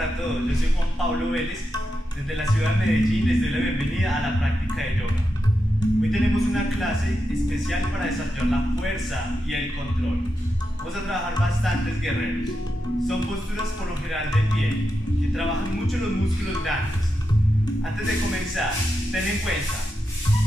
para todos. Yo soy Juan Pablo Vélez. Desde la ciudad de Medellín les doy la bienvenida a la práctica de yoga. Hoy tenemos una clase especial para desarrollar la fuerza y el control. Vamos a trabajar bastantes guerreros. Son posturas por lo general de pie, que trabajan mucho los músculos grandes. Antes de comenzar, ten en cuenta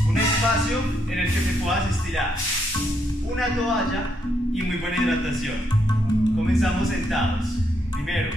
un espacio en el que te puedas estirar, una toalla y muy buena hidratación. Comenzamos sentados. Primero,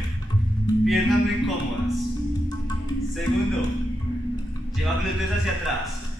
piernas muy cómodas. Segundo, lleva glúteos hacia atrás.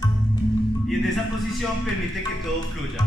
Y en esa posición permite que todo fluya.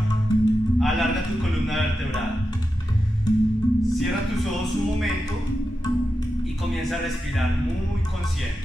Alarga tu columna vertebral. Cierra tus ojos un momento y comienza a respirar muy consciente.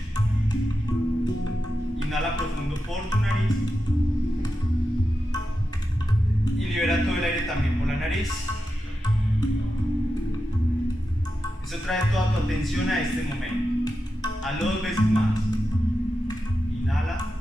Inhala profundo por tu nariz. Y libera todo el aire también por la nariz. Trae toda tu atención a este momento. A dos veces más. Inhala.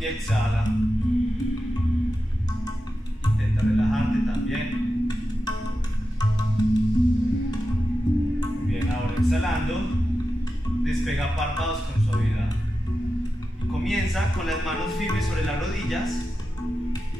Y exhala. Intenta relajarte también. Bien, ahora exhalando. Despega párpados con suavidad. Y comienza con las manos firmes sobre las rodillas.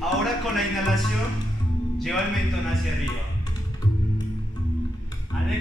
Ahora con la inhalación, lleva el mentón hacia arriba.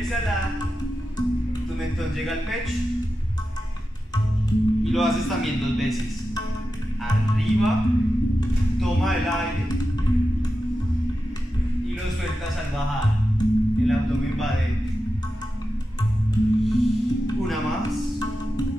Al exhalar, tu mentón llega al pecho y lo haces también dos veces. Arriba, toma el aire y lo sueltas al bajar. El abdomen va adentro. Una más.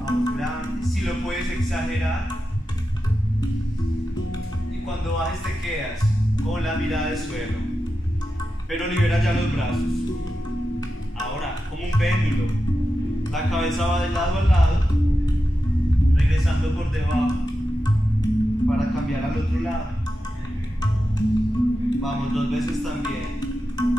Vamos. Si lo puedes exagerar. Y cuando bajes te quedas con la mirada al suelo. Pero libera ya los brazos. Péndulo, la cabeza va de lado a lado, regresando por debajo para cambiar al otro lado. Vamos dos veces también,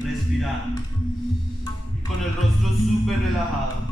respirando y con el rostro súper relajado.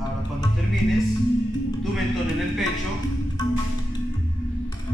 Ahora, cuando termines, tu mentón en el pecho,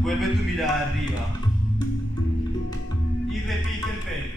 vuelve tu mirada arriba y repite el pelo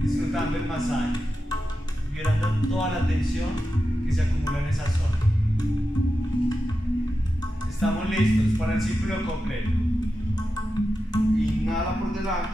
disfrutando el masaje liberando toda la tensión que se acumula en esa zona. Estamos listos para el círculo completo. Inhala por delante.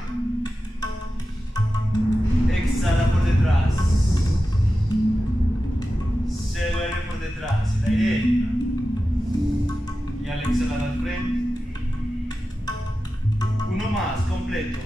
Exhala por detrás. Se duerme por detrás el aire entra y al exhalar al frente. Uno más, completo.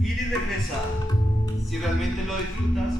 Ir y regresar. Si realmente lo disfrutas,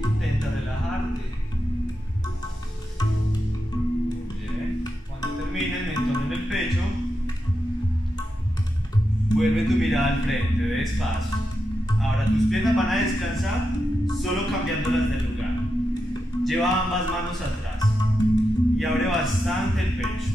intenta relajarte. Bien. Cuando termines, mentón en el pecho. Vuelve tu mirada al frente, despacio. Ahora tus piernas van a descansar solo cambiándolas de lugar. Lleva ambas manos atrás y abre bastante el pecho.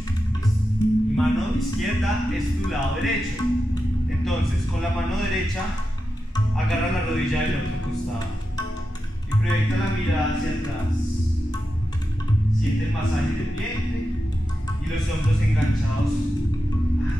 Mi mano izquierda es tu lado derecho. Entonces, con la mano derecha, agarra la rodilla del otro costado y proyecta la mirada hacia atrás. Siente el masaje del vientre y los hombros enganchados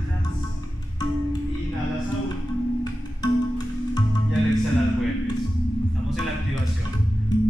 atrás. Inhalas aún y al exhalar vuelves. Estamos en la activación.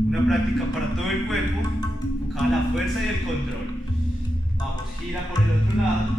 Una práctica para todo el cuerpo, enfocada la fuerza y el control. Vamos, gira por el otro lado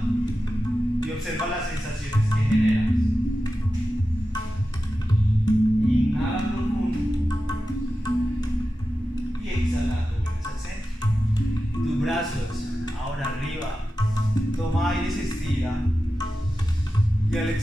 y observa las sensaciones que generas.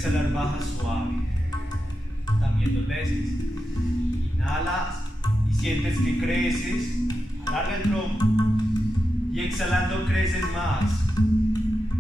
Exhalar baja suave. También dos veces. Inhalas y sientes que creces. Alarga el tronco. Y exhalando creces más.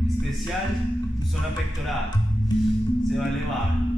Especial tu zona pectoral. Se va a elevar.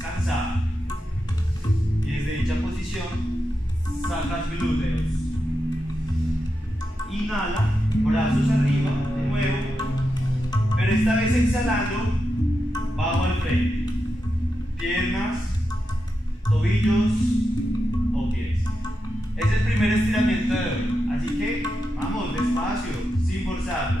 Sin forzarlo.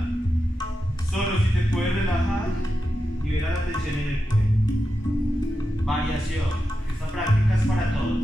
Solo si te puedes relajar y ver la tensión en el cuerpo. Variación. Esta práctica es para todos.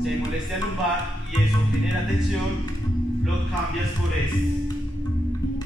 Si hay molestia lumbar y eso genera tensión, lo cambias por este.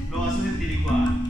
Lo vas a sentir igual.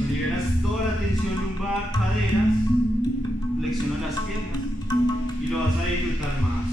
Lo liberas toda la tensión lumbar, caderas, flexionas las piernas y lo vas a disfrutar más.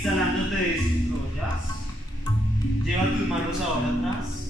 Exhalando te desenrollas. Lleva tus manos ahora atrás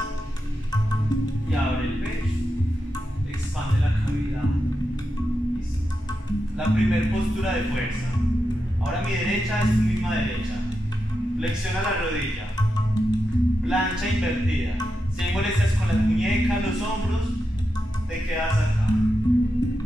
y abre el pecho. Expande la cavidad. La primera postura de fuerza. Ahora mi derecha es tu misma derecha. Flexiona la rodilla. Plancha invertida. Si hay molestias con las muñecas, los hombros, te quedas acá.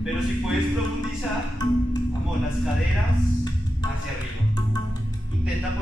Pero si puedes profundizar, vamos, las caderas.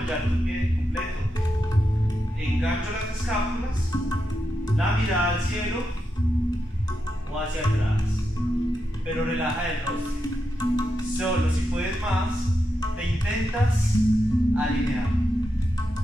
Tu pie completo. Engancho las escápulas, la mirada al cielo o hacia atrás. Pero relaja el rostro. Solo si puedes más, te intentas alinear.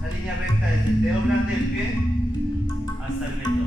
La línea recta desde el dedo grande del pie hasta el mentón.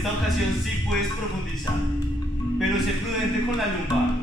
Esta ocasión sí puedes profundizar. Pero sé prudente con la lumbar.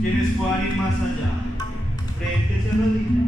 Quienes puedan ir más allá. Frente hacia rodilla.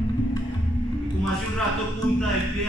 Y como hace un rato, punta del pie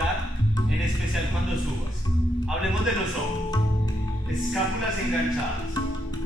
en especial cuando subas. Hablemos de los hombros, escápulas enganchadas,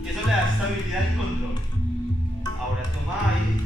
y eso le da estabilidad y control. Ahora toma aire,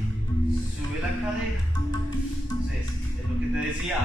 sube la cadera. Entonces, es lo que te decía,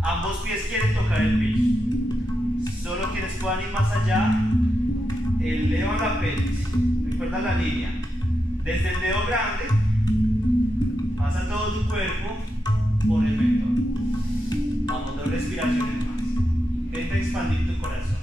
ambos pies quieren tocar el piso. Solo quienes puedan ir más allá, eleva la pelvis. Recuerda la línea. Desde el dedo grande, pasa todo tu cuerpo por el mentón. Dos respiraciones más. Intenta expandir tu corazón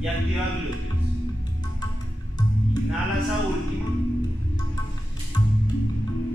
y activa glúteos. Inhala esa última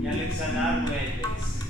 y al exhalar vuelves.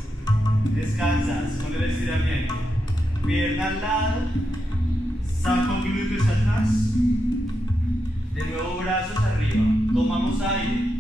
Descansas con el estiramiento. Pierna al lado, saco glúteos atrás. De nuevo brazos arriba. Tomamos aire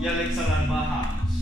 y al exhalar bajamos.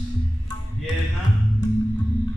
Pierna,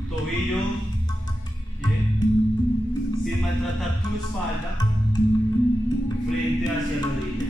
tobillo, espalda, frente hacia rodilla.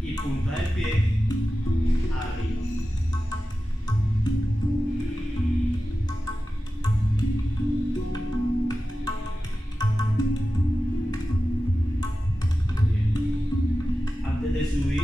Y punta del pie arriba. Antes de subir,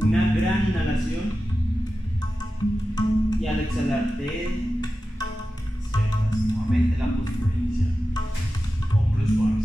una gran inhalación y al exhalar te sientas nuevamente la postura Hombros suaves.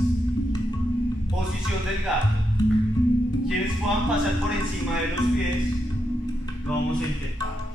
Posición del gato. Quienes puedan pasar por encima de los pies, lo vamos a intentar.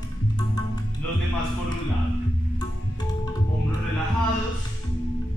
Los demás por un lado. Hombros relajados,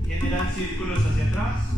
generan círculos hacia atrás.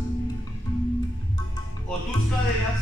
O tus caderas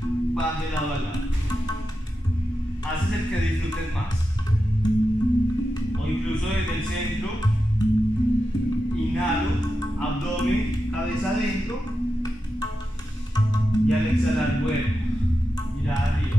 van de lado a lado. Haces el que disfrutes más. Incluso desde el centro. Adentro. Y al exhalar vuelvo. Mirada arriba.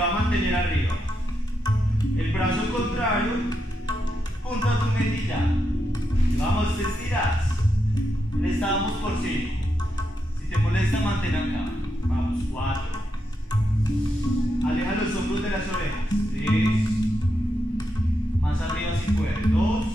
Va a mantener arriba. El brazo contrario junto a tu medilla. Vamos, te estiras. Le estábamos por 5. Si te molesta, mantén acá. Vamos, 4. Aleja los hombros de las orejas. 3. Más arriba si puedes. 2.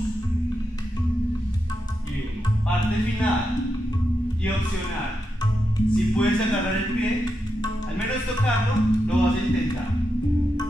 Y 1. Parte final y opcional. Si puedes agarrar el pie, al menos tocarlo, lo vas a intentar.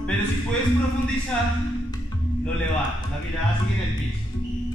Pero si puedes profundizar, lo levantas. La mirada sigue en el piso.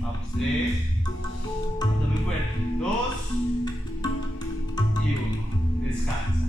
Vamos, 3. Abdomen fuerte. 2 y 1. Descansa.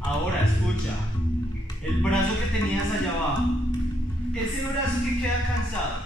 Ahora escucha. El brazo que tenías allá abajo. Ese brazo que queda cansado.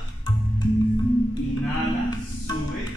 Inhala, sube.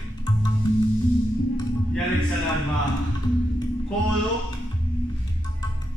Y al exhalar baja. Codo,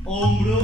hombro,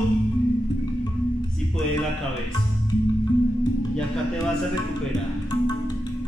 si puede la cabeza. Y acá te vas a recuperar.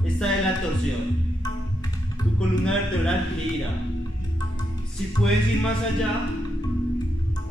Esta es la torsión. Tu columna vertebral gira. Si puedes ir más allá,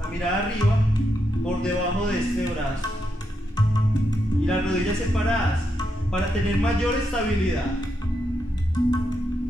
la mirada arriba, por debajo de este brazo. Y las rodillas separadas para tener mayor estabilidad.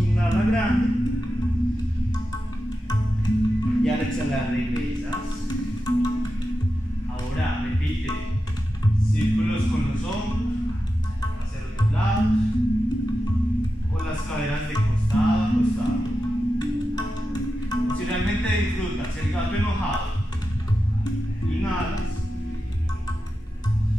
Inhala grande. Y al exhalar regresas. Círculos con los hombros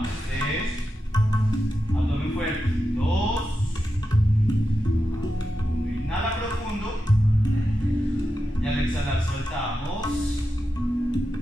Vamos, tres. Abdomen fuerte. Dos. Inhala profundo. Y al exhalar soltamos.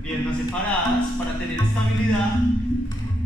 Piernas separadas para tener estabilidad.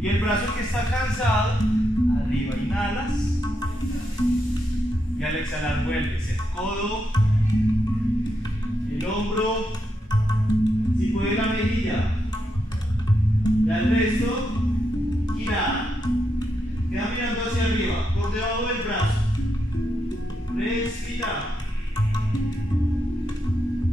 Y el brazo que está cansado, arriba inhalas. Y al exhalar vuelves el codo,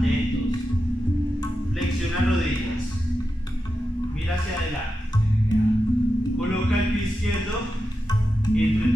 Atentos. Flexiona rodillas. Mira hacia adelante. Coloca el pie izquierdo entre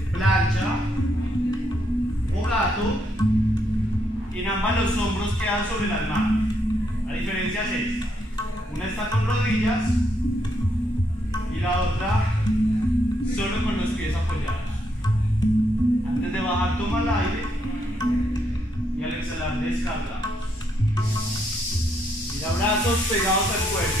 al cuerpo.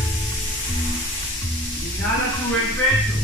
Inhala, sube el pecho.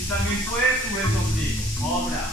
Y también puedes subir el ombligo. Obra.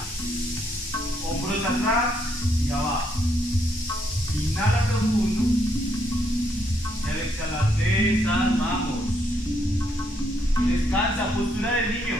Hombros atrás y abajo. Inhala profundo. Y al exhalar desarmamos. Descansa, postura de niño.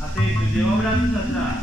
Atento, lleva brazos atrás.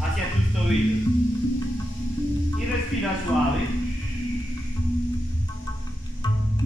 Hacia tus tobillos. Y respira suave.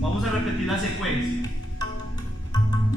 Vamos a repetir la secuencia.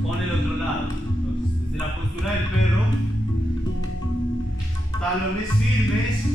Con el otro lado. Desde la postura del perro, talones firmes,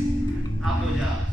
apoyados.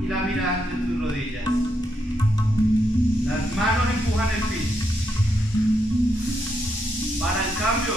Y la mirada entre tus rodillas. Las manos empujan el piso. Para el cambio,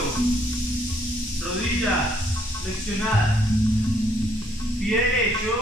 rodillas flexionadas. Pie derecho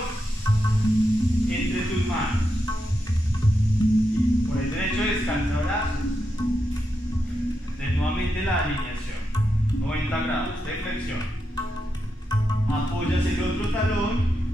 entre tus manos. El derecho descansa brazos. De nuevamente la alineación. 90 grados de flexión. Apoyas el otro talón.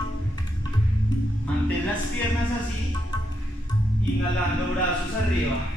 Mantén las piernas así. Inhalando brazos arriba.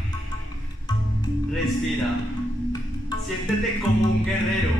Respira. Siéntete como un guerrero,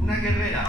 una guerrera.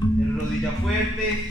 Rodilla fuerte,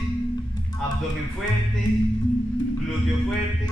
abdomen fuerte, glúteo fuerte,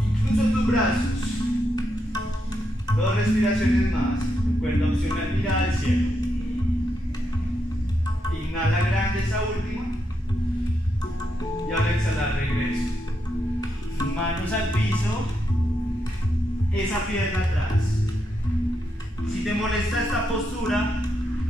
incluso tus brazos. Dos respiraciones más. Recuerda opcional mirar al cielo. Inhala grande esa última. Y al exhalar regreso. Manos al piso. Esa pierna atrás. Si te molesta esta postura,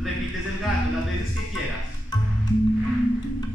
repites el gato las veces que quieras.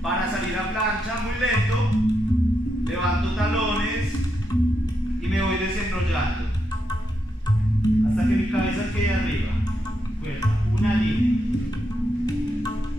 Para salir a plancha muy lento, levanto talones y me voy desenrollando hasta que mi cabeza quede arriba. Una línea.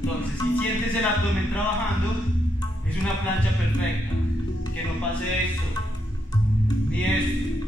Entonces, si sientes el abdomen trabajando, es una plancha perfecta. Que no pase esto, ni esto.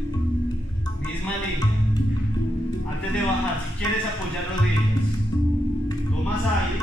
Misma línea. Antes de bajar, si quieres apoyar rodillas, tomas aire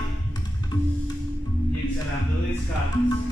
y exhalando descargas.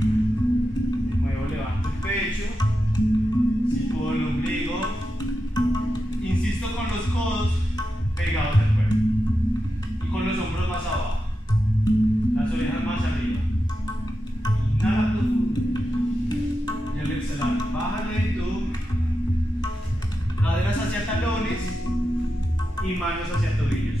Hacia tobillos.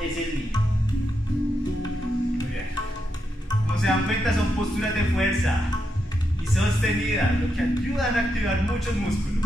Es el mío. Muy bien. Como se dan cuenta, son posturas de fuerza y sostenidas, lo que ayudan a activar muchos músculos.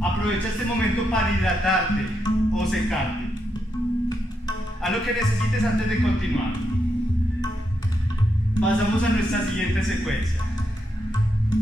Aprovecha este momento para hidratarte o secarte. A lo que necesites antes de continuar. Pasamos a nuestra siguiente secuencia.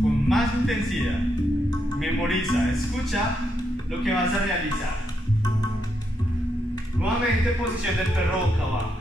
Con más intensidad, memoriza, escucha lo que vas a realizar. Nuevamente posición del perro boca abajo.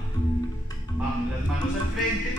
Vamos, las manos al frente,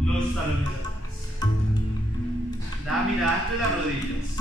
los talones atrás. La mirada entre las rodillas.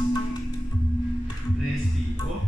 5.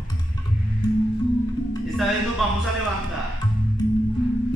Esta vez nos vamos a levantar,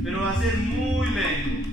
pero va a ser muy lento.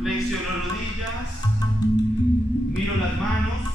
Flexiono rodillas, miro las manos,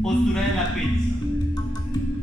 postura de la pizza.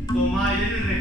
Toma aire en el recorrido.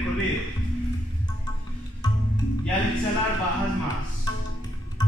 Y al exhalar bajas más.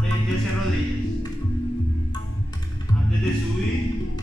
Frente hacia rodillas. Antes de subir,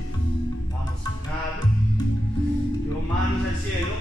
vamos, inhalo. Llevo manos al cielo.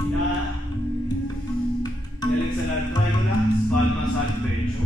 Inhala. Y al exhalar traigo las palmas al pecho.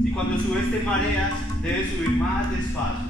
Si cuando subes te mareas, debes subir más despacio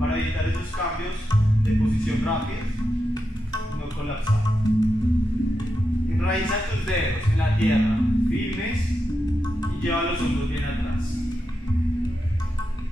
para evitar esos cambios de posición rápida y no colapsar. Enraiza tus dedos en la tierra, y lleva los hombros bien atrás.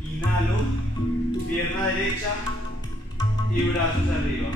Inhalo, pierna derecha y brazos arriba.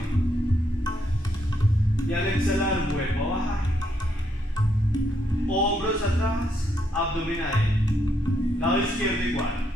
Y al exhalar vuelvo a bajar. Hombros atrás, abdomen adentro. Lado izquierdo igual.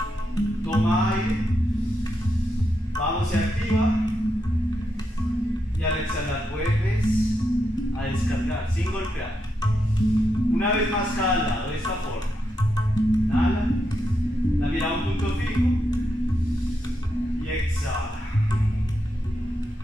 Toma aire. Vamos, se activa. Y al exhalar vuelves a descargar sin golpear. Una vez más cada lado, de esta forma. Inhala. La mirada a un punto fijo. Y exhala.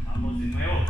Vamos de nuevo.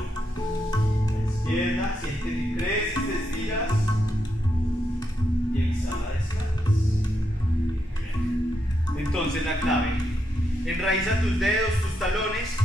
La izquierda, siente que creces, te estiras. Y exhala, descansas. Muy. Entonces la clave. Enraiza tus dedos, tus talones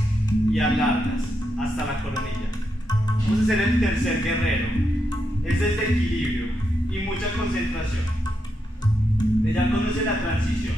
y alargas hasta la coronilla. Vamos a hacer el tercer guerrero. Es el equilibrio concentración. Ya conoce la transición.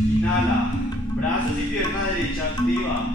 Inhala, brazos y pierna derecha activa.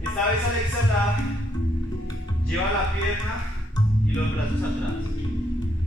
Esta vez al exhalar, lleva la pierna y los brazos atrás.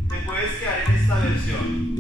Te puedes quedar en esta versión.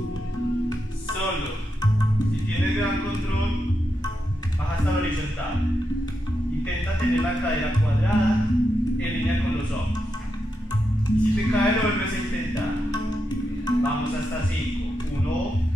Solo. Si tienes gran control, baja hasta la horizontal. Intenta tener la cadera cuadrada en línea con los hombros. Si te cae, lo vuelves intentar. Vamos hasta 5. 1.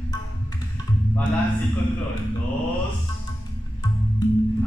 Balance y control. 2.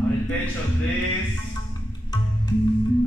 Abre el pecho. 3.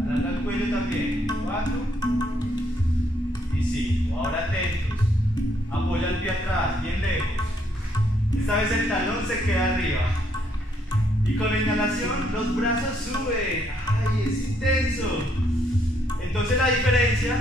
Alarga el cuello también. 4. Y 5. Ahora atentos. Apoya el pie atrás, bien lejos. Esta vez el talón se queda arriba. Y con la inhalación los brazos suben. ¡Ay, es intenso! Entonces la diferencia,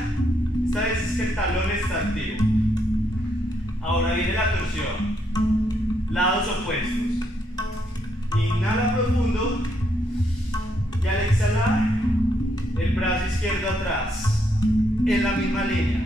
esta vez es que el talón está activo. Ahora viene la torsión. Lados opuestos. Inhala profundo. Y al exhalar, el brazo izquierdo atrás. En la misma línea.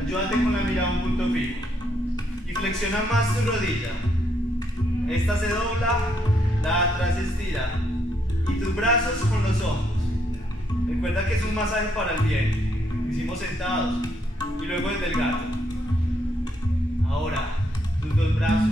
Ayúdate con la mirada a un punto fijo. Y flexiona más tu rodilla. Esta se dobla, la atrás estira. Y tus brazos con los hombros. Recuerda que es un masaje para el bien. Hicimos sentados. Y luego desde el gato. Ahora, tus dos brazos.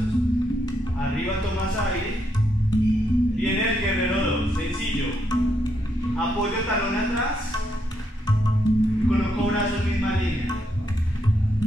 Arriba tomas aire. Viene el guerrero 2. Sencillo. Apoyo talón atrás. Coloco brazos misma línea.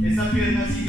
Esa pierna sigue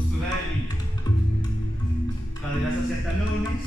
Descansa, postura de. Caderas hacia talones.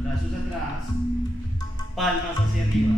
brazos atrás, palmas hacia arriba.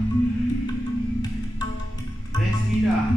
Respira.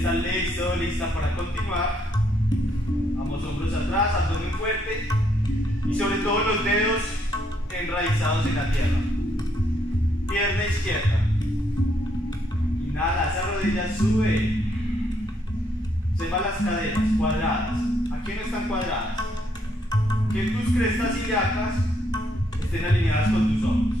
Alineadas con tus hombros.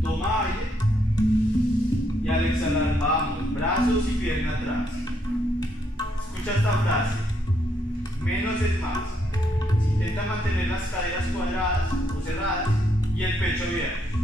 Toma aire y al exhalar vamos, brazos y pierna atrás. Escucha esta frase. Menos es más. Intenta mantener las caderas cuadradas o cerradas y el pecho abierto.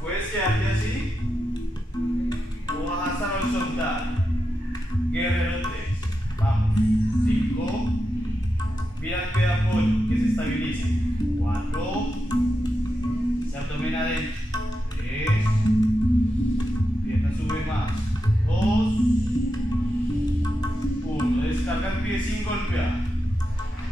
Puedes quedarte así o bajas hasta horizontal. Guerrero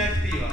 activa.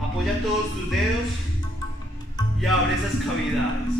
Apoya todos tus dedos y abre esas cavidades.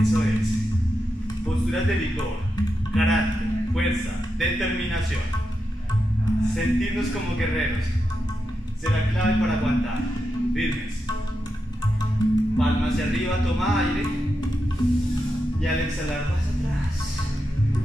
Eso es. Posturas de vigor, carácter, fuerza, determinación. Sentirnos como guerreros será clave para aguantar. Firmes. Palma hacia arriba, toma aire. Y al exhalar vas atrás.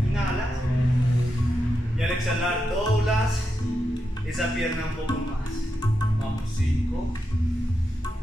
Inhala. Y al exhalar doblas esa pierna un poco más. Vamos, 5.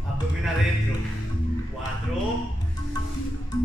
Abdomen adentro. 4.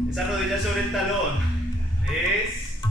Esa rodilla sobre el talón. 3.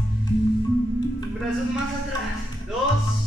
Brazos más atrás. 2.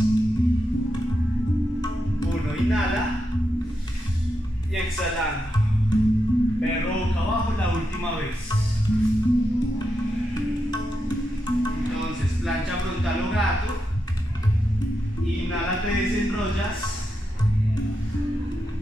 1. Inhala. Y exhalando. Perro boca abajo la última vez. Inhala, te desenrollas.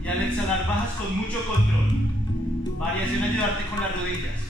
Y al exhalar bajas con mucho control. Variación ayudarte con las rodillas.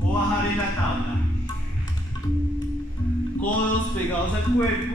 O bajar en la tabla. Codos pegados al cuerpo.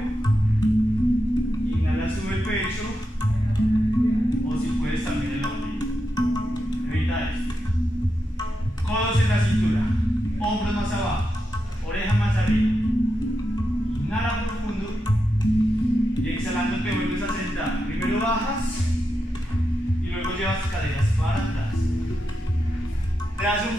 Inhala, sube el pecho. O si puedes también el ombligo. Evita esto. Codos en la cintura. Hombros más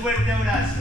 fuerte abrazo.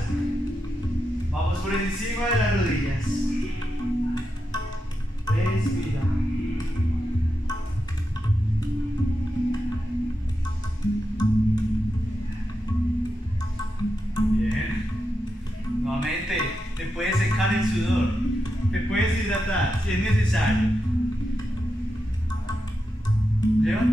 Vamos por encima de las rodillas.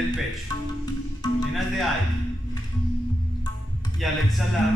Abres también el pecho, llenas de aire y al exhalar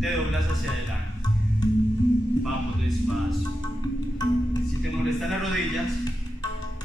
te doblas hacia adelante. Vamos despacio. Si te molestan las rodillas,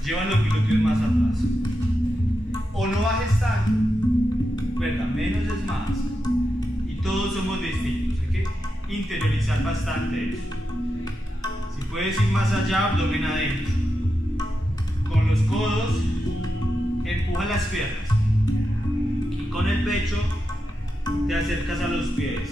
lleva los glúteos más atrás. O no bajes tanto. Recuerda, menos es más. Y todos somos distintos. Hay que interiorizar bastante eso. Si puedes ir más allá, abdomen adentro. Con los codos, empuja las piernas. Y con el pecho, te acercas a los pies.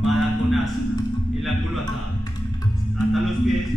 Mada con asana. El ángulo atado. Ata los pies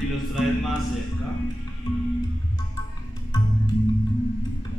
y los traes más cerca.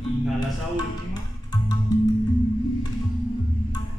Inhalas a última.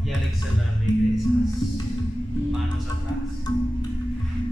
Y al exhalar regresas. Manos atrás.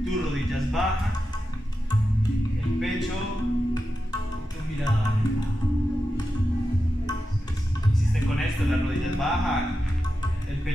Tus rodillas bajan. El pecho.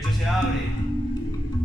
Pecho se abre.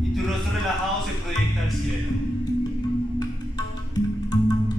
Y tu rostro relajado se proyecta al cielo.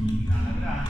Inhala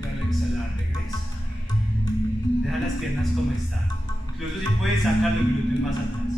Y al exhalar regresa. Deja las piernas como están. Incluso si puedes sacar los glúteos más atrás.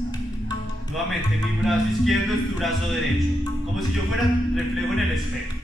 Nuevamente, mi brazo izquierdo es tu brazo derecho. Como si yo fuera reflejo en el espejo.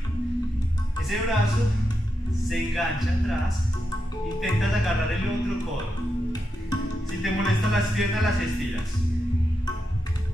Ese brazo se engancha atrás. Intentas agarrar el otro codo. Las piernas, las estiras.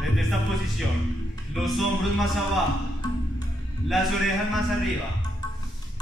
Desde esta posición, los hombros más abajo, las orejas más arriba.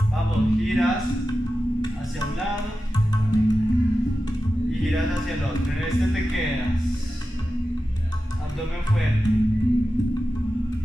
Vamos, giras hacia un lado y giras hacia el otro. En este te quedas. Abdomen fuerte.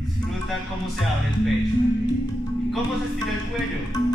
Disfruta cómo se abre el pecho y cómo se estira el cuello.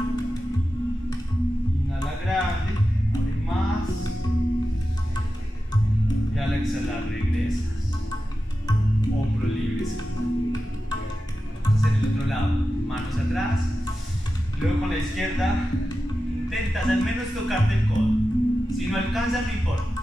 Izquierda intentas al menos tocarte el codo. Si no alcanzas, no importa.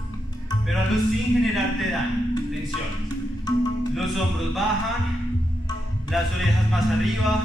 Pero hazlo sin generarte daño, tensiones. Los hombros bajan, las orejas más arriba,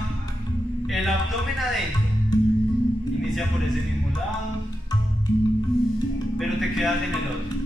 el abdomen adentro. Inicia por ese mismo lado, pero te quedas en el otro.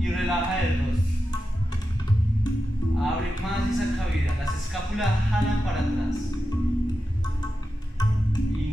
Y relaja el rostro. Abre más esa cavidad, las escápulas jalan para atrás.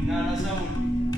Inhalas a uno.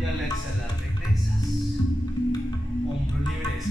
Y al exhalar regresas. Hombros libres.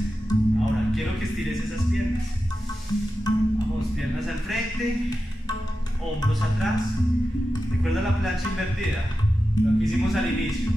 Ahora quiero que estires esas piernas. Vamos, piernas al frente, hombros atrás. Recuerda la plancha invertida, lo que hicimos al inicio.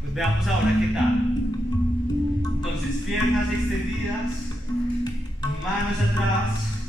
Pues veamos ahora qué tal. Entonces, piernas extendidas, manos atrás.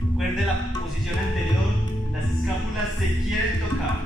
Recuerde la posición anterior, las escápulas se quieren tocar.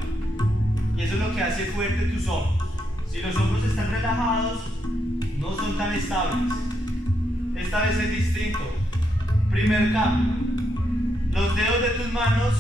Y eso es lo que hace fuerte tus hombros. Si los hombros están relajados, no son tan estables. Esta vez es distinto. Primer cambio. Los dedos de tus manos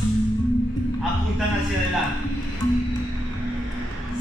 apuntan hacia adelante.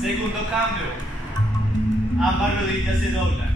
Segundo cambio. Ambas rodillas se doblan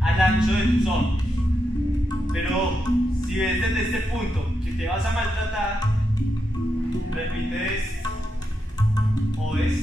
al ancho de tus hombros. Pero si ves desde este punto que te vas a maltratar, repite esto o es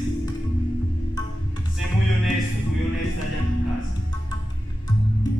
sé muy honesto, muy honesta ya en tu casa.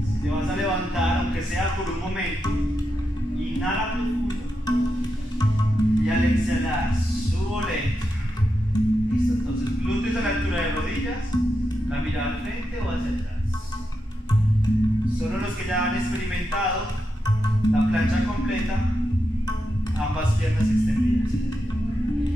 Si te vas a levantar, aunque sea por un momento, inhala profundo y al exhalar subo lento. Listo, entonces glúteos a la altura de rodillas, la mirada al frente o hacia atrás. Solo los que ya han experimentado la plancha completa, ambas piernas extendidas.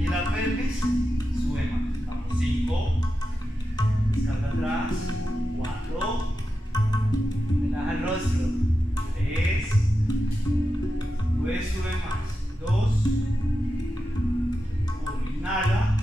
Y la pelvis sube más. Vamos, 5, descarga atrás, 4, relaja el rostro, 3, sube, sube más, 2, 1, inhala,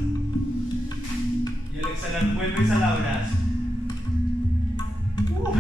y al exhalar vuelves al abrazo. Uh,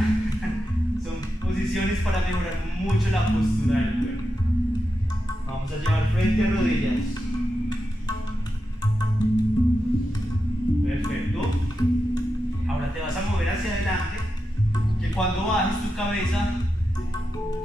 son posiciones para mejorar mucho la postura del cuerpo. Vamos a llevar frente a rodillas. Cuando bajes tu cabeza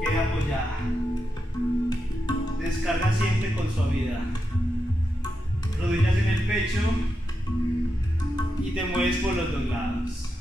quede apoyada. Descarga siempre con suavidad. pecho y te mueves por los dos lados.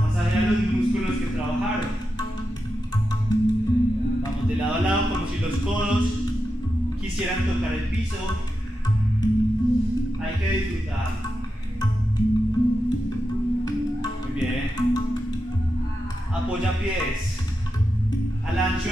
Masajea los músculos que trabajaron. Vamos de lado a lado como si los codos quisieran tocar el piso. Hay que disfrutar.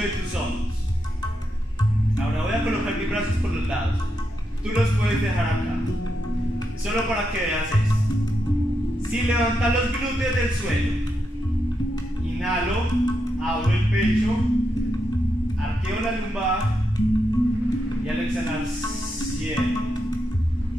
De tus hombros. Ahora voy a colocar mis brazos por los lados. Tú los puedes dejar acá. Solo para que veas esto. Si levantas los glúteos del suelo, inhalo, abro el pecho, arqueo la lumbar y al exhalar cierro.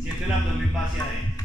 Siento el abdomen va hacia adentro.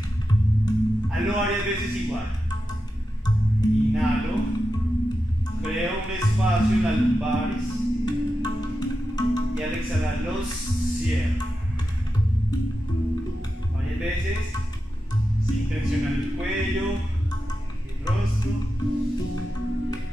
Hazlo varias veces igual. Inhalo, creo un espacio en las lumbares y al exhalar los cierro veces, sin tensionar el cuello, el rostro.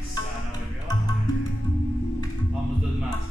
Exhala, vuelve a. Vamos dos más.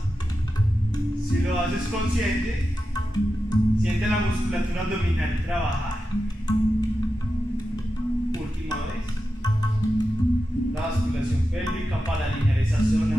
Si lo haces consciente, siente la musculatura abdominal trabajar. Pélvica para esa zona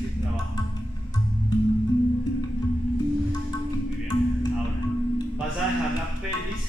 de trabajo. vas a dejar la pelvis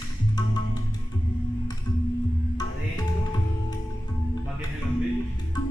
adentro, va bien el ombligo,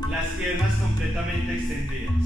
las piernas completamente extendidas,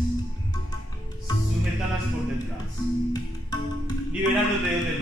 sujétalas por detrás, libera los dedos de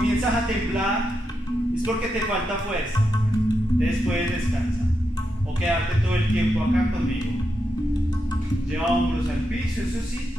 comienzas a temblar es porque te falta fuerza, después descansa o quedarte todo el tiempo acá conmigo. Lleva hombros al piso, eso sí,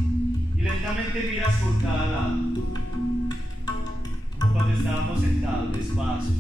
y lentamente miras por cada lado. Como cuando estábamos sentados, despacio.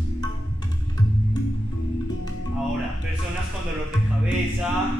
Ahora, personas con dolor de cabeza,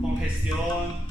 congestión,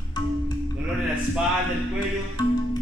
dolor en la espalda, el cuello,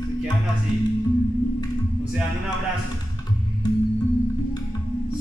se quedan así. O se dan un abrazo.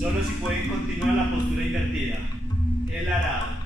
Solo si pueden continuar la postura invertida. El arado.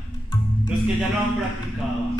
Los que ya lo han practicado.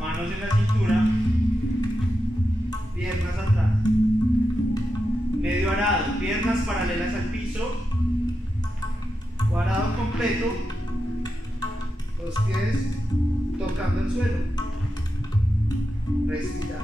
Manos en la cintura, piernas atrás, medio arado, piernas paralelas al piso, cuadrado completo, los pies tocando el suelo, respira.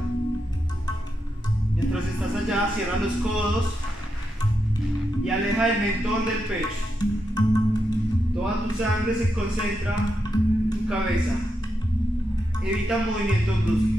Mientras estás allá, cierra los codos y aleja el mentón del pecho. Toda tu sangre se concentra en tu cabeza. Evita movimientos bruscos.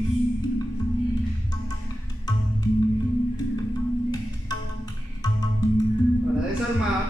Para desarmar,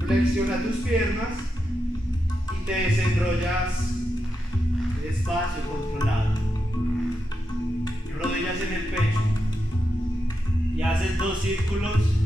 flexiona tus piernas y te desenrollas despacio, controlado. Rodillas en el pecho. Y haces dos círculos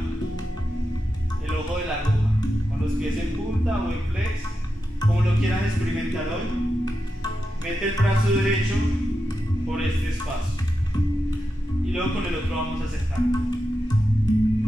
vamos a acercar.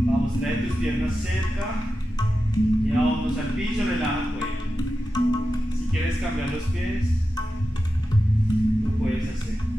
Vamos, trae tus piernas cerca. Llevamos al piso, relaja el cuello. Si quieres cambiar los pies, puedes hacer.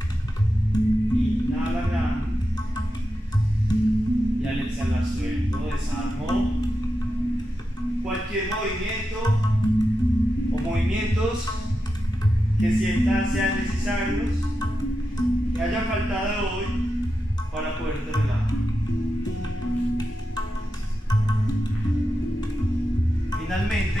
Finalmente,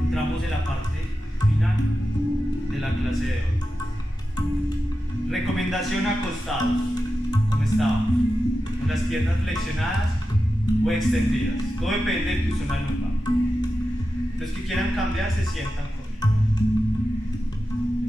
entramos en la parte final de la clase de hoy. Recomendación acostados, como estábamos, con las piernas flexionadas o extendidas. Todo depende de tu zona lumbar. Los que quieran cambiar se sientan conmigo.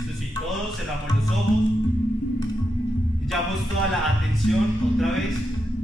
Eso sí, todos cerramos los ojos y llevamos toda la otra vez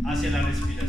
hacia la respiración.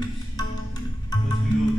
Los muslos.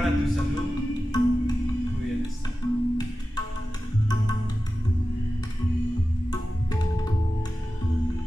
Para tu salud, tu bienestar.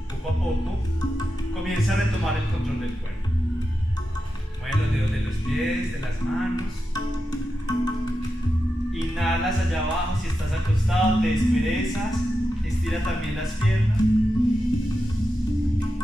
Poco a poco, comienza a retomar el control del cuerpo. Mueve los dedos de los pies, de las manos. Inhalas allá abajo si estás acostado, te desperezas, estira también las piernas.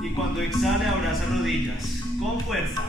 Y cuando exhale, abraza rodillas con fuerza.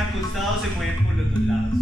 Acostados, se mueven por los dos lados.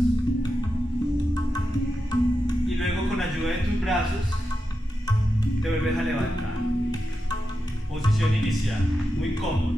Y luego, con ayuda de tus brazos, te vuelves a levantar. Posición inicial, muy cómodos.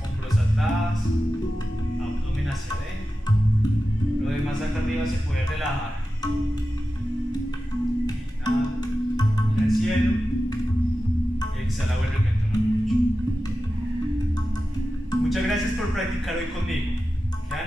Hombros atrás, abdomen hacia adentro. Lo demás acá arriba se puede relajar.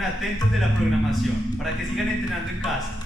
Atentos de la programación para que sigan entrenando en casa.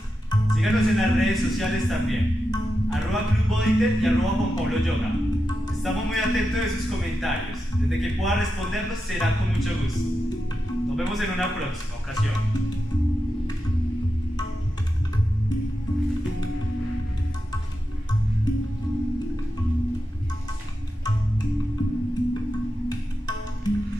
Síganos en las redes sociales también. Arroba Club y arroba Juan Pablo Yoga. Estamos muy atentos de sus comentarios. Desde que pueda responderlos será con mucho gusto. Nos vemos en una próxima ocasión.